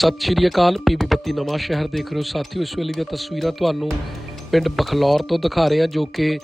ਸਤਿ ਸ਼੍ਰੀ ਅਕਾਲ, ਪੀਬੀ ਬੱਤੀ ਨਵਾਂ ਸ਼ਹਿਰ ਦੇਖ ਰਹੇ ਹੋ ਸਾਥੀਓ। ਇਸ ਵੇਲੇ ਦੀਆਂ ਤਸਵੀਰਾਂ ਤੁਹਾਨੂੰ ਪਿੰਡ ਬਖਲੌਰ ਤੋਂ ਦਿਖਾ ਰਹੇ ਹਾਂ, ਜੋ ਕਿ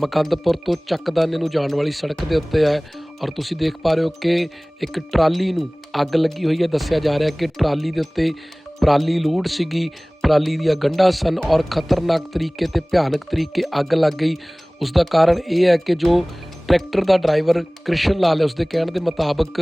ਮਕੰਦਪੁਰ ਤੋਂ ਚੱਕਦਾਨੇ ਨੂੰ ਜਾਣ ਵਾਲੀ ਸੜਕ ਦੇ ਉੱਤੇ ਹੈ। ਔਰ ਤੁਸੀਂ ਦੇਖ ਪਾ ਰਹੇ ਹੋ ਕਿ ਇੱਕ ਟਰਾਲੀ ਨੂੰ ਅੱਗ ਲੱਗੀ ਹੋਈ ਹੈ। ਦੱਸਿਆ ਜਾ ਰਿਹਾ ਕਿ ਟਰਾਲੀ ਦੇ ਉੱਤੇ ਪਰਾਲੀ ਲੋਡ ਸੀਗੀ। ਪਰਾਲੀ ਦੀਆਂ ਗੰਢਾਂ ਸਨ ਔਰ ਖਤਰਨਾਕ ਤਰੀਕੇ ਤੇ ਭਿਆਨਕ ਤਰੀਕੇ ਅੱਗ ਲੱਗ ਗਈ। ਉਸ ਦਾ ਕਾਰਨ ਇਹ ਹੈ ਕਿ ਜੋ ਟਰੈਕਟਰ ਦਾ ਡਰਾਈਵਰ ਕ੍ਰਿਸ਼ਨ ਲਾਲ ਹੈ, ਉਸਦੇ ਕਹਿਣ ਦੇ ਮੁਤਾਬਕ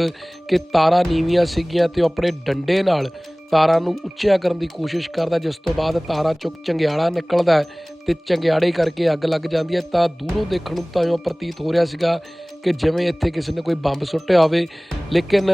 ਕਿ ਤਾਰਾਂ ਨੀਵੀਆਂ ਸੀਗੀਆਂ ਤੇ ਉਹ ਆਪਣੇ ਡੰਡੇ ਨਾਲ ਤਾਰਾਂ ਨੂੰ ਉੱਚੀਆਂ ਕਰਨ ਦੀ ਕੋਸ਼ਿਸ਼ ਕਰਦਾ ਜਿਸ ਤੋਂ ਬਾਅਦ ਤਾਰਾਂ ਚੁੱਕ ਚੰਗਿਆੜਾ ਨਿਕਲਦਾ ਹੈ ਤੇ ਚੰਗਿਆੜੇ ਕਰਕੇ ਅੱਗ ਲੱਗ ਜਾਂਦੀ ਹੈ। ਤਾਂ ਦੂਰੋਂ ਦੇਖਣ ਨੂੰ ਤਾਂ ਇਉਂ ਪ੍ਰਤੀਤ ਹੋ ਰਿਹਾ ਸੀਗਾ ਕਿ ਜਿਵੇਂ ਇੱਥੇ ਕਿਸੇ ਨੇ ਕੋਈ ਬੰਬ ਸੁੱਟਿਆ ਹੋਵੇ ਲੇਕਿਨ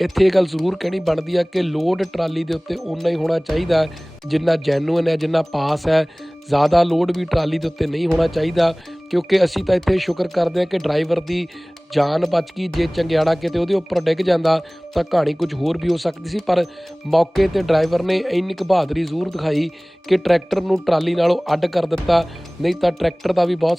ਇੱਥੇ ਇਹ ਗੱਲ ਜ਼ਰੂਰ ਕਹਿਣੀ ਬਣਦੀ ਹੈ ਕਿ ਲੋਡ ਟਰਾਲੀ ਦੇ ਉੱਤੇ ਓਨਾ ਹੀ ਹੋਣਾ ਚਾਹੀਦਾ ਜਿੰਨਾ ਜੈਨੂਇਨ ਹੈ, ਜਿੰਨਾ ਪਾਸ ਹੈ। ਜ਼ਿਆਦਾ ਲੋਡ ਵੀ ਟਰਾਲੀ ਦੇ ਉੱਤੇ ਨਹੀਂ ਹੋਣਾ ਚਾਹੀਦਾ, ਕਿਉਂਕਿ ਅਸੀਂ ਤਾਂ ਇੱਥੇ ਸ਼ੁਕਰ ਕਰਦੇ ਹਾਂ ਕਿ ਡਰਾਈਵਰ ਦੀ ਜਾਨ ਬਚ ਗਈ। ਜੇ ਚੰਗਿਆੜਾ ਕਿਤੇ ਉਹਦੇ ਉੱਪਰ ਡਿੱਗ ਜਾਂਦਾ, ਤਾਂ ਕਹਾਣੀ ਕੁਝ ਹੋਰ ਵੀ ਹੋ ਸਕਦੀ ਸੀ। ਪਰ ਮੌਕੇ ਤੇ ਡਰਾਈਵਰ ਨੇ ਇੰਨੀ ਕੁ ਬਹਾਦਰੀ ਜ਼ਰੂਰ ਦਿਖਾਈ ਕਿ ਟਰੈਕਟਰ ਨੂੰ ਟਰਾਲੀ ਨਾਲੋਂ ਅੱਡ ਕਰ ਦਿੱਤਾ। ਨਹੀਂ ਤਾਂ ਟਰੈਕਟਰ ਦਾ ਵੀ ਬਹੁਤ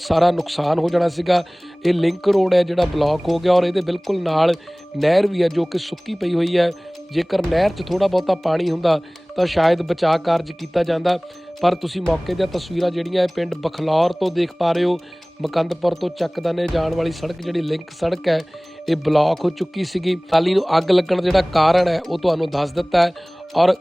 ਸਾਰਾ ਨੁਕਸਾਨ ਹੋ ਜਾਣਾ ਸੀਗਾ। ਇਹ ਲਿੰਕ ਰੋਡ ਹੈ ਜਿਹੜਾ ਬਲੌਕ ਹੋ ਗਿਆ ਔਰ ਇਹਦੇ ਬਿਲਕੁਲ ਨਾਲ ਨਹਿਰ ਵੀ ਹੈ ਜੋ ਕਿ ਸੁੱਕੀ ਪਈ ਹੋਈ ਹੈ। ਜੇਕਰ ਨਹਿਰ 'ਚ ਥੋੜਾ ਬਹੁਤਾ ਪਾਣੀ ਹੁੰਦਾ ਤਾਂ ਸ਼ਾਇਦ ਬਚਾਅ ਕਾਰਜ ਕੀਤਾ ਜਾਂਦਾ। ਪਰ ਤੁਸੀਂ ਮੌਕੇ ਦੀਆਂ ਤਸਵੀਰਾਂ ਜਿਹੜੀਆਂ ਇਹ ਪਿੰਡ ਬਖਲੌਰ ਤੋਂ ਦੇਖ ਪਾ ਰਹੇ ਹੋ, ਮਕੰਦਪੁਰ ਤੋਂ ਚੱਕਦਾਨੇ ਜਾਣ ਵਾਲੀ ਸੜਕ ਜਿਹੜੀ ਲਿੰਕ ਸੜਕ ਹੈ, ਇਹ ਬਲੌਕ ਹੋ ਚੁੱਕੀ ਸੀਗੀ। ਟਰਾਲੀ ਨੂੰ ਅੱਗ ਲੱਗਣ ਦਾ ਜਿਹੜਾ ਕਾਰਨ ਹੈ, ਉਹ ਤੁਹਾਨੂੰ ਦੱਸ ਦਿੱਤਾ ਹੈ। ਔਰ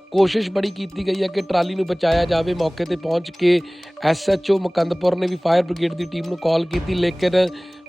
ਕੋਸ਼ਿਸ਼ ਬੜੀ ਕੀਤੀ ਗਈ ਹੈ ਕਿ ਟਰਾਲੀ ਨੂੰ ਬਚਾਇਆ ਜਾਵੇ। ਮੌਕੇ ਤੇ ਪਹੁੰਚ ਕੇ ਐਸਐਚਓ ਮੁਕੰਦਪੁਰ ਨੇ ਵੀ ਫਾਇਰ ਬ੍ਰਿਗੇਡ ਦੀ ਟੀਮ ਨੂੰ ਕਾਲ ਕੀਤੀ, ਲੇਕਿਨ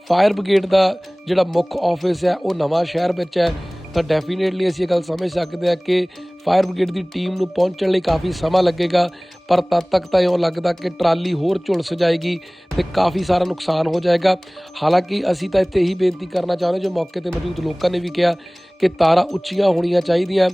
ਫਾਇਰ ਬ੍ਰਿਗੇਡ ਦਾ ਜਿਹੜਾ ਮੁੱਖ ਆਫਿਸ ਹੈ, ਉਹ ਨਵਾਂ ਸ਼ਹਿਰ ਵਿੱਚ ਹੈ। ਤਾਂ ਡੈਫੀਨੇਟਲੀ ਅਸੀਂ ਇਹ ਗੱਲ ਸਮਝ ਸਕਦੇ ਹਾਂ ਕਿ ਫਾਇਰ ਬ੍ਰਿਗੇਡ ਦੀ ਟੀਮ ਨੂੰ ਪਹੁੰਚਣ ਲਈ ਕਾਫੀ ਸਮਾਂ ਲੱਗੇਗਾ, ਪਰ ਤਦ ਤੱਕ ਤਾਂ ਇਉਂ ਲੱਗਦਾ ਕਿ ਟਰਾਲੀ ਹੋਰ ਝੁਲਸ ਜਾਏਗੀ ਤੇ ਕਾਫੀ ਸਾਰਾ ਨੁਕਸਾਨ ਹੋ ਜਾਏਗਾ। ਹਾਲਾਂਕਿ ਅਸੀਂ ਤਾਂ ਇੱਥੇ ਇਹੀ ਬੇਨਤੀ ਕਰਨਾ ਚਾਹੁੰਦੇ ਜੋ ਮੌਕੇ ਤੇ ਮੌਜੂਦ ਲੋਕਾਂ ਨੇ ਵੀ ਕਿਹਾ ਕਿ ਤਾਰਾਂ ਉੱਚੀਆਂ ਹੋਣੀਆਂ ਚਾਹੀਦੀਆਂ।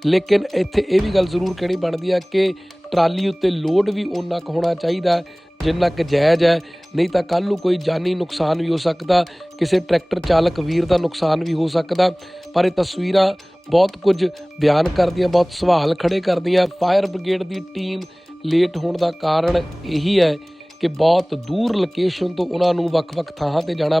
ਲੇਕਿਨ ਇੱਥੇ ਇਹ ਵੀ ਗੱਲ ਜ਼ਰੂਰ ਕਹਿਣੀ ਬਣਦੀ ਹੈ ਕਿ ਟਰਾਲੀ ਉੱਤੇ ਲੋਡ ਵੀ ਓਨਾ ਕੁ ਹੋਣਾ ਚਾਹੀਦਾ ਜਿੰਨਾ ਕੁ ਜਾਇਜ਼ ਹੈ। ਨਹੀਂ ਤਾਂ ਕੱਲ ਨੂੰ ਕੋਈ ਜਾਨੀ ਨੁਕਸਾਨ ਵੀ ਹੋ ਸਕਦਾ, ਕਿਸੇ ਟਰੈਕਟਰ ਚਾਲਕ ਵੀਰ ਦਾ ਨੁਕਸਾਨ ਵੀ ਹੋ ਸਕਦਾ। ਪਰ ਇਹ ਤਸਵੀਰਾਂ ਬਹੁਤ ਕੁਝ ਬਿਆਨ ਕਰਦੀਆਂ, ਬਹੁਤ ਸਵਾਲ ਖੜੇ ਕਰਦੀਆਂ। ਫਾਇਰ ਬ੍ਰਿਗੇਡ ਦੀ ਟੀਮ ਲੇਟ ਹੋਣ ਦਾ ਕਾਰਨ ਇਹੀ ਹੈ ਕਿ ਬਹੁਤ ਦੂਰ ਲੋਕੇਸ਼ਨ ਤੋਂ ਉਹਨਾਂ ਨੂੰ ਵੱਖ-ਵੱਖ ਥਾਵਾਂ ਤੇ ਜਾਣਾ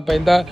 ਪੈਂਦਾ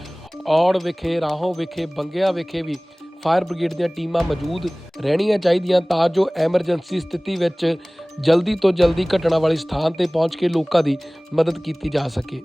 ਔੜ ਵਿਖੇ, ਰਾਹੋਂ ਵਿਖੇ, ਬੰਗਿਆ ਵਿਖੇ ਵੀ ਫਾਇਰ ਬ੍ਰਿਗੇਡ ਦੀਆਂ ਟੀਮਾਂ ਮੌਜੂਦ ਰਹਿਣੀਆਂ ਚਾਹੀਦੀਆਂ ਤਾਂ ਜੋ ਐਮਰਜੈਂਸੀ ਸਥਿਤੀ ਵਿੱਚ ਜਲਦੀ ਤੋਂ ਜਲਦੀ ਘਟਨਾ ਵਾਲੇ ਸਥਾਨ ਤੇ ਪਹੁੰਚ ਕੇ ਲੋਕਾਂ ਦੀ ਮਦਦ ਕੀਤੀ ਜਾ ਸਕੇ।